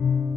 आओगे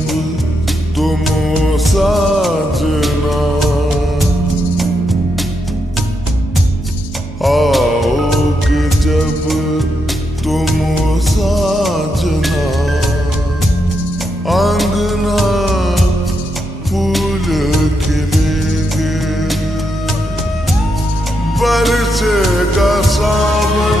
बरसेगा सावन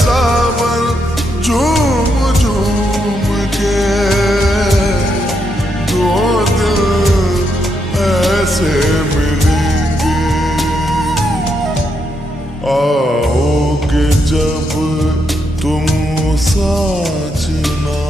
सावन झूम झूम के। ऐसे आओगे जब तुम साजना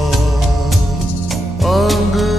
अंगना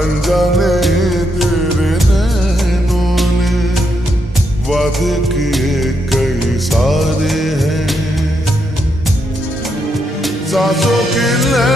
अनजाने तेरे नैनों ने वादे किए कई सारे हैं। सांसों की ले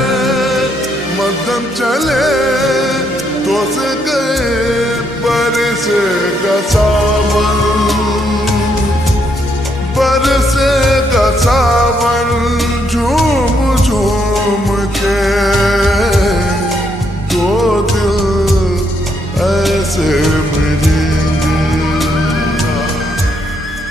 मध्यम चले तो से गए, पर से सावन बरसेगा सावन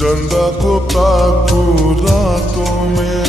चंदा को पाकू रातों में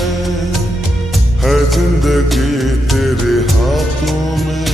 है ज़िंदगी तेरे हाथों में।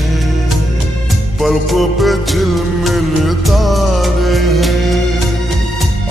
पलकों पे झिल मिलता रे हैं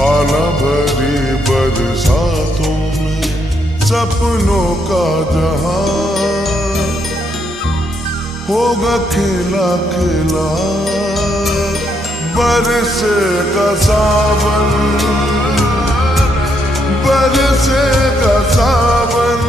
आला भरी बरसातों में, सपनों का जहाँ होगा खिला खिला, बरसे का सावन। पर से सावन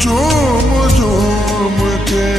झूम झूम के।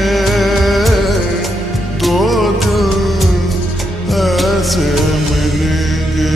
दो दिल ऐसे मिलेंगे।